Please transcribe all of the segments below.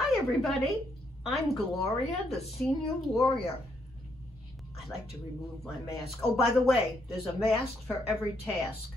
Hi everybody, I'm Gloria, the senior warrior. I like to remove my mask. Oh, by the way, there's a mask for every task.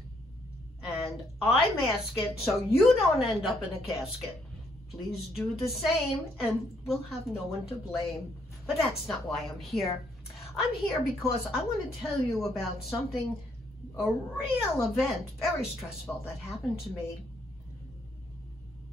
And I mask it so you don't end up in a casket. Please do the same and we'll have no one to blame. But that's not why I'm here. I'm here because I want to tell you about something, a real event, very stressful, that happened to me.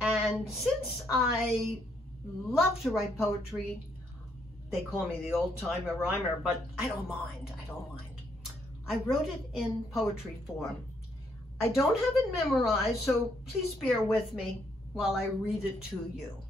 And since I love to write poetry, they call me the old timer rhymer, but I don't mind, I don't mind. I wrote it in poetry form. I don't have it memorized, so please bear with me while I read it to you.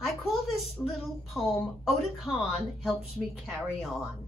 I call this little poem, Oticon Helps Me Carry On.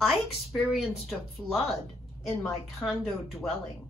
I experienced a flood in my condo dwelling,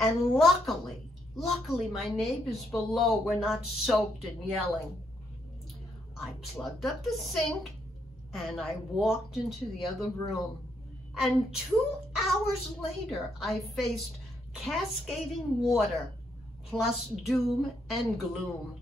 and luckily, luckily my neighbors below were not soaked and yelling. I plugged up the sink and I walked into the other room. And two hours later, I faced cascading water plus doom and gloom.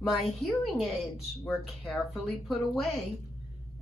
My hearing aids were carefully put away,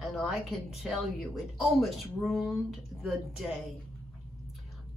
and I can tell you it almost ruined the day.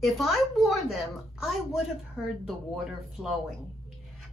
If I wore them, I would have heard the water flowing.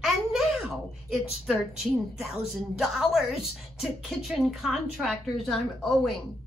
And now it's $13,000 to kitchen contractors I'm owing.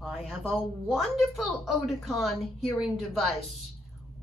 I have a wonderful Oticon hearing device.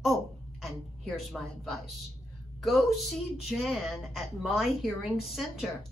Oh, and here's my advice. Go see Jan at my hearing center.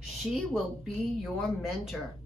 She will be your mentor.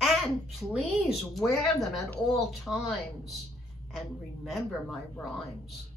And please wear them at all times. And remember my rhymes.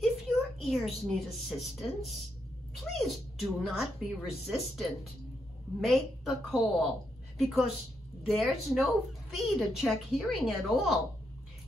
If your ears need assistance, please do not be resistant. Make the call because there's no fee to check hearing at all.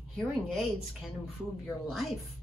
Hearing aids can improve your life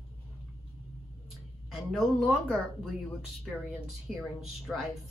and no longer will you experience hearing strife.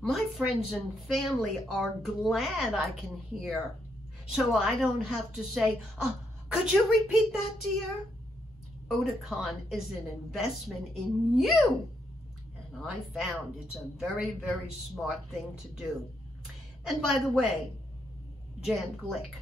My friends and family are glad I can hear, so I don't have to say, oh, could you repeat that, dear? Oticon is an investment in you, and I found it's a very, very smart thing to do. And by the way, Jan Glick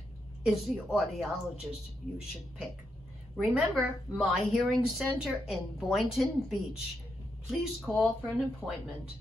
is the audiologist you should pick. Remember, My Hearing Center in Boynton Beach. Please call for an appointment.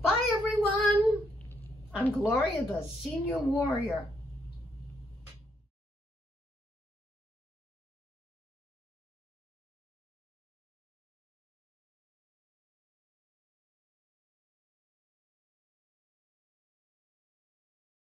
Bye, everyone. I'm Gloria, the Senior Warrior.